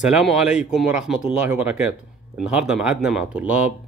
السلام عليكم ورحمة الله وبركاته. النهاردة معادنا مع طلاب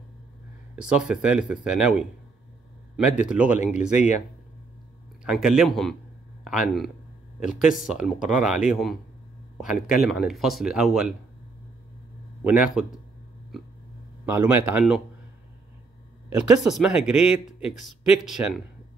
الصف الثالث الثانوي مادة اللغة الإنجليزية. هنكلمهم عن القصة المقررة عليهم وهنتكلم عن الفصل الأول وناخد معلومات عنه. القصة اسمها Great Expectation.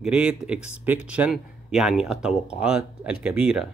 Great Expectation يعني التوقعات الكبيرة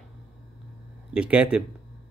للكاتب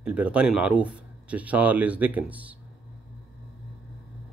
البريطاني المعروف تشارلز ديكنز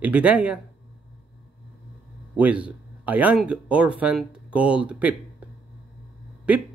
البداية with a young orphan called Pip Pip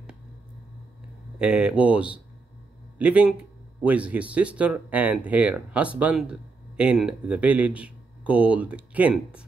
uh, was living with his sister and her husband in the village called Kent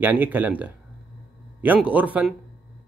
يعني ايه الكلام ده young orphan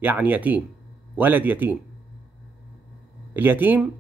يعني يتيم ولد يتيم اليتيم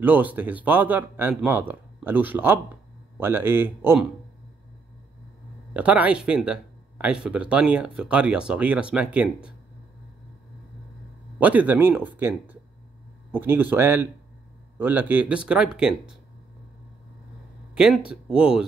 lost his father and mother. ملوش لأب ولا إيه؟ أم. يا ترى عايش فين ده؟ عايش في بريطانيا في قرية صغيرة اسمها كنت. What is the mean of كنت؟ ممكن يجي سؤال يقول لك إيه؟ describe كنت. كنت was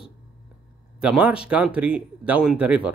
the marsh country down the river.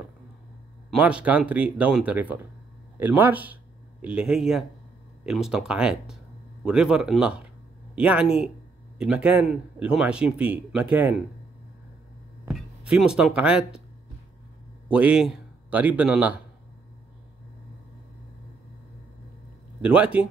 Marsh country down the river. ال marsh اللي هي المستنقعات. وال river النهر. يعني المكان اللي هم عايشين فيه مكان فيه مستنقعات وإيه؟ قريب من النهر. دلوقتي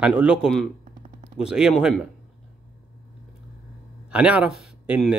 هنقول لكم جزئية مهمة. هنعرف إن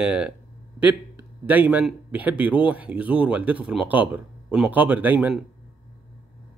بيب دايما بيحب يروح يزور والدته في المقابر والمقابر دايما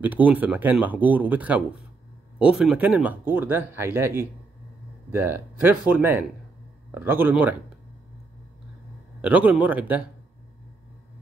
بتكون في مكان مهجور وبتخوف. وهو في المكان المهجور ده هيلاقي ده فيرفول مان الرجل المرعب. الرجل المرعب ده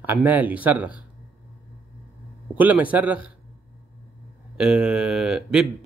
عمال يصرخ. وكل ما يصرخ آه بيب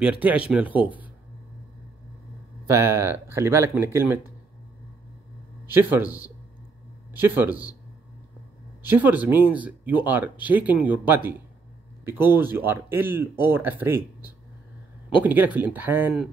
بيرتعش من الخوف. فخلي بالك من كلمة شيفرز شيفرز شيفرز means you are shaking your body because you are ill or afraid. ممكن يجيلك في الامتحان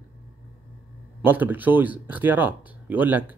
multiple choice اختيارات. يقول لك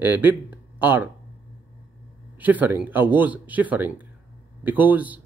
بيب are shivering أو was shivering because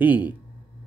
he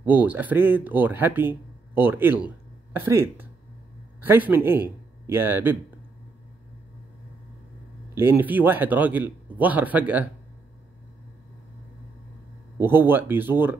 was afraid or happy or ill. afraid. خايف من إيه يا بيب؟ لأن في واحد راجل ظهر فجأة وهو بيزور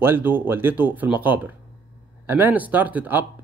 والده والدته في المقابر. A man started up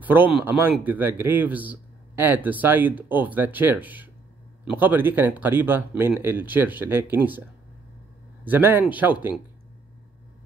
from among the graves at the side of the church. المقابر دي كانت قريبة من الشيرش اللي هي الكنيسة. The man shouting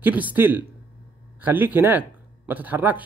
Keep still خليك هناك ما تتحركش.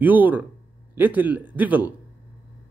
Your little devil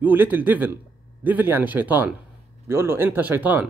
You little devil devil يعني شيطان بيقول له أنت شيطان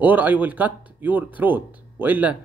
or I will cut your throat. وإلا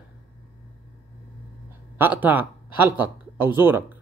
هقطع حلقك أو زورك.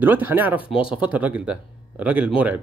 دلوقتي هنعرف مواصفات الراجل ده الراجل المرعب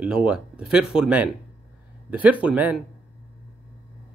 اللي هو the fearful man. The fearful man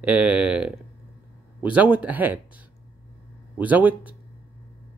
آه وزود أهات. وزود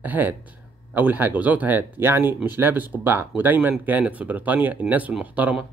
أهات أول حاجة وزود أهات يعني مش لابس قبعة. ودايما كانت في بريطانيا الناس المحترمة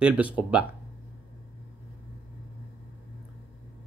تلبس قبعة.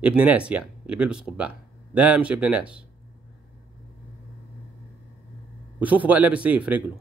ابن ناس يعني اللي بيلبس قبعة. ده مش ابن ناس. وشوفوا بقى لابس إيه في رجله.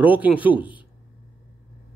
Broken shoes.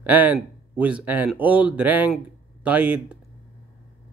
And with an old ring tied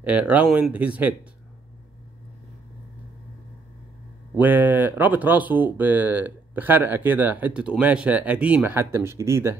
uh, round his head. ورابط راسه بخرقة كده حتة قماشة قديمة حتى مش جديدة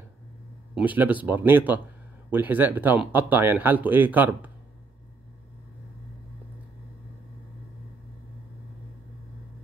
ومش لابس برنيطة والحذاء بتاعه مقطع يعني حالته إيه كرب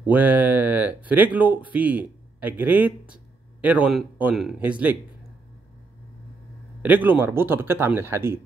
وفي رجله في a great iron on his leg. رجله مربوطة بقطعة من الحديد.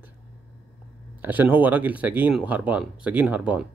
عشان هو راجل سجين وهربان سجين هربان.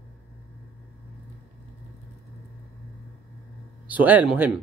سؤال مهم.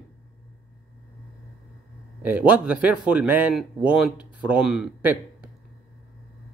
What the fearful man want from Pip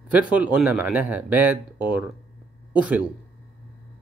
fearful قلنا معناها bad or awful.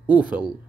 Awful.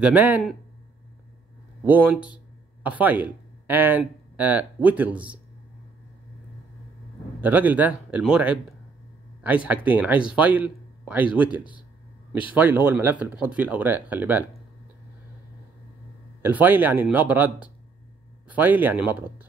The man wants a file and a whittles. الراجل ده المرعب عايز حاجتين عايز file وعايز whittles مش file هو الملف اللي بيحط فيه الأوراق خلي بالك. ال file يعني المبرد file يعني مبرد.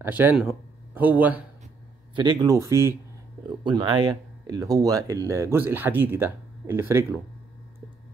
عشان هو في رجله في قول معايا اللي هو الجزء الحديدي ده اللي في رجله.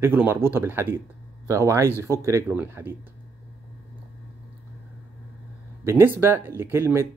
رجله مربوطة بالحديد. فهو عايز يفك رجله من الحديد. بالنسبة لكلمة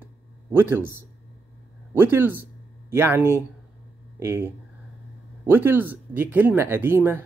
whittles whittles يعني إيه؟ whittles دي كلمة قديمة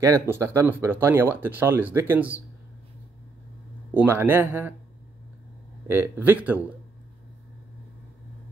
كانت مستخدمة في بريطانيا وقت تشارلز ديكنز ومعناها فيكتل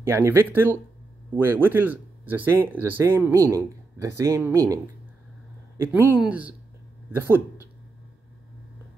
يعني فيكتل وويتلز the same the same meaning the same meaning. It means the food.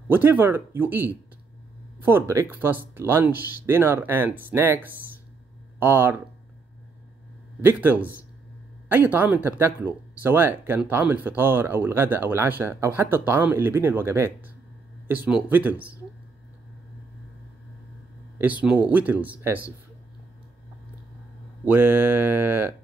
Whatever you eat for breakfast lunch dinner and snacks are victuals أي طعام أنت بتاكله سواء كان طعام الفطار أو الغداء أو العشاء أو حتى الطعام اللي بين الوجبات اسمه vittles اسمه wittles آسف. و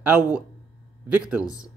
أو victuals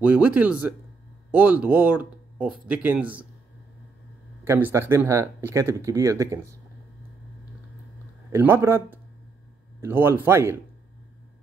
و wittles old word of Dickens كان بيستخدمها الكاتب الكبير ديكنز المبرد اللي هو الفايل.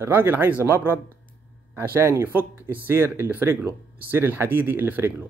الراجل عايز مبرد عشان يفك السير اللي في رجله السير الحديدي اللي في رجله.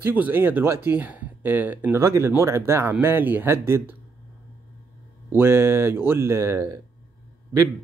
في جزئية دلوقتي إن الراجل المرعب ده عمال يهدد ويقول بيب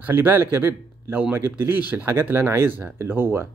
خلي بالك يا بيب لو ما جبتليش الحاجات اللي أنا عايزها اللي هو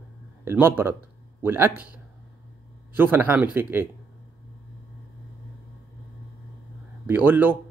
المبرد والأكل شوف أنا هعمل فيك إيه. بيقول له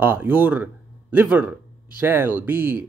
آه your liver shall be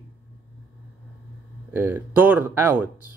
uh, torn out.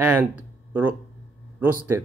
And ro- roasted.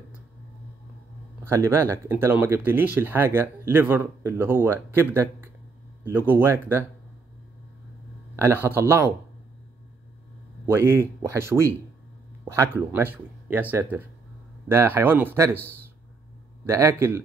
خلي بالك انت لو ما جبتليش الحاجة ليفر اللي هو كبدك اللي جواك ده أنا هطلعه. وإيه؟ وهشويه وهاكله مشوي. يا ساتر ده حيوان مفترس. ده آكل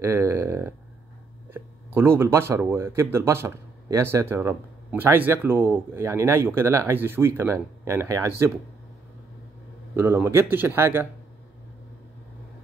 آه قلوب البشر وكبد البشر. يا ساتر يا رب. ومش عايز ياكله يعني نيه كده لا عايز يشويه كمان. يعني هيعذبه. يقول له لو ما جبتش الحاجة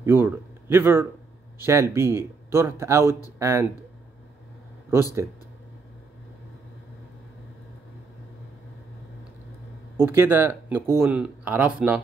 your liver shall be torn out and roasted. وبكده نكون عرفنا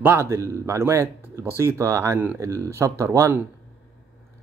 بعض المعلومات البسيطة عن الشابتر 1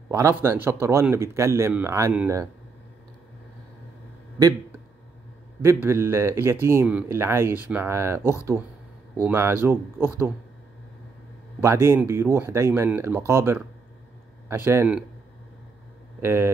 وعرفنا إن شابتر 1 بيتكلم عن بيب بيب اليتيم اللي عايش مع أخته ومع زوج أخته. وبعدين بيروح دايما المقابر عشان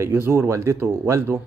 يزور والدته ووالده.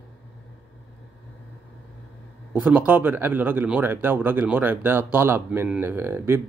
وفي المقابر قابل الراجل المرعب ده والراجل المرعب ده طلب من بيب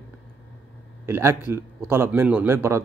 الأكل وطلب منه المبرد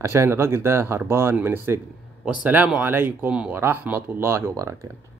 عشان الراجل ده هربان من السجن. والسلام عليكم ورحمة الله وبركاته.